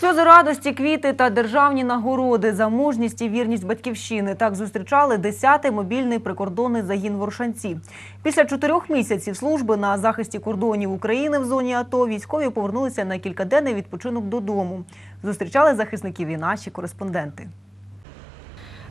Сльози радості, квіти та державні нагороди за мужність і вірність батьківщини. Так зустрічали 10-й мобільний прикордонний загін Воршанці. Після чотирьох місяців служби на захисті кордонів України в зоні АТО військові повернулися на кількаденний відпочинок додому. Зустрічали захисників і наші кореспонденти.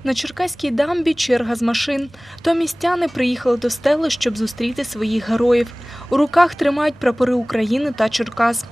На Черкаській дамбі черга з машин. То містяни приїхали до стели, щоб зустріти своїх героїв. У руках тримають прапори України та Черкас.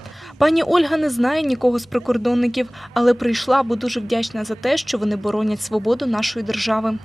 Пані Ольга не знає нікого з прикордонників, але прийшла, бо дуже вдячна за те, що вони боронять свободу нашої держави.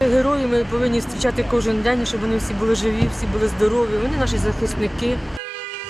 Герої ми повинні зустрічати кожен день, щоб вони всі були живі, всі були здорові. Вони наші захисники.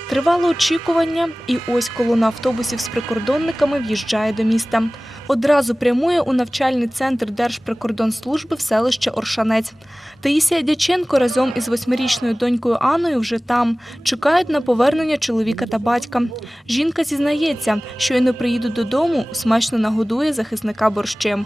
Тривало очікування, і ось колона автобусів з прикордонниками в'їжджає до міста. Одразу прямує у навчальний центр Держприкордонслужби в селище Оршанець. Таїсія Дяченко разом із восьмирічною донькою Анною вже там. Чекають на повернення чоловіка та батька. Жінка зізнається, щойно приїду додому, смачно нагодує захисника борщем.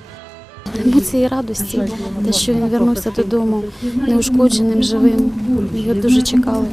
емоції радості, те, що він вернувся додому неушкодженим, живим. Його дуже чекали.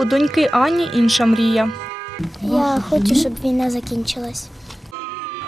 У доньки Ані інша мрія. Я хочу, щоб війна закінчилась.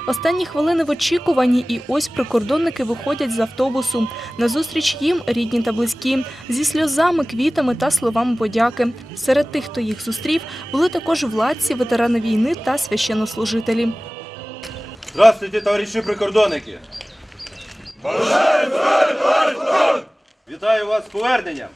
Останні хвилини в очікуванні, і ось прикордонники виходять з автобусу. Назустріч їм рідні та близькі, зі сльозами, квітами та словами подяки. Серед тих, хто їх зустрів, були також владці, ветерани війни та священнослужителі. Здравствуйте, товариші прикордонники! Вітаю вас з поверненням!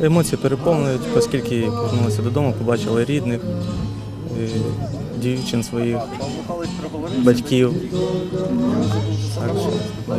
Емоції переповнюють, оскільки повернулися додому, побачили рідних, дівчин своїх, батьків. Так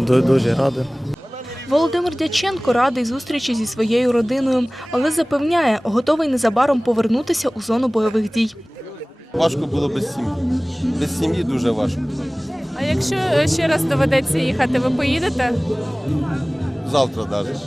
що дуже радий. Володимир Дяченко радий зустрічі зі своєю родиною, але запевняє, готовий незабаром повернутися у зону бойових дій. Важко було без сім'ї. Без сім'ї дуже важко. А якщо е, ще раз доведеться їхати, ви поїдете? Завтра навіть.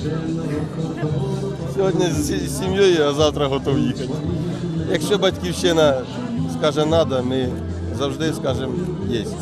Сьогодні з з сім'єю, а завтра готов їхати. Якщо батьківщина скаже надо, ми завжди скажемо єсть.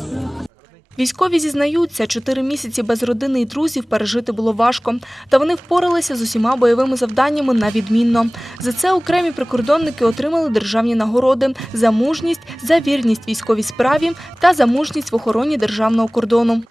Військові зізнаються, чотири місяці без родини і друзів пережити було важко. Та вони впоралися з усіма бойовими завданнями на відмінно. За це окремі прикордонники отримали державні нагороди за мужність, за вірність військовій справі та за мужність в охороні державного кордону.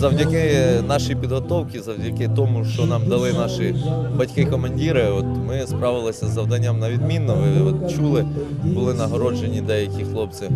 Завдяки нашій підготовці, завдяки тому, що нам дали наші батьки-командири, от ми справилися з завданням на відмінно. Ви от чули, були нагороджені деякі хлопці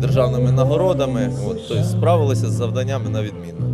державними нагородами. От, тобто справилися з завданнями на відмінно.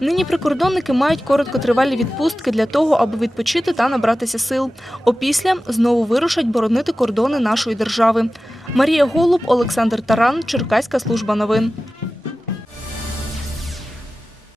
Нині прикордонники мають короткотривалі відпустки для того, аби відпочити та набратися сил. Опісля знову вирушать боронити кордони нашої держави. Марія Голуб, Олександр Таран, Черкаська служба новин.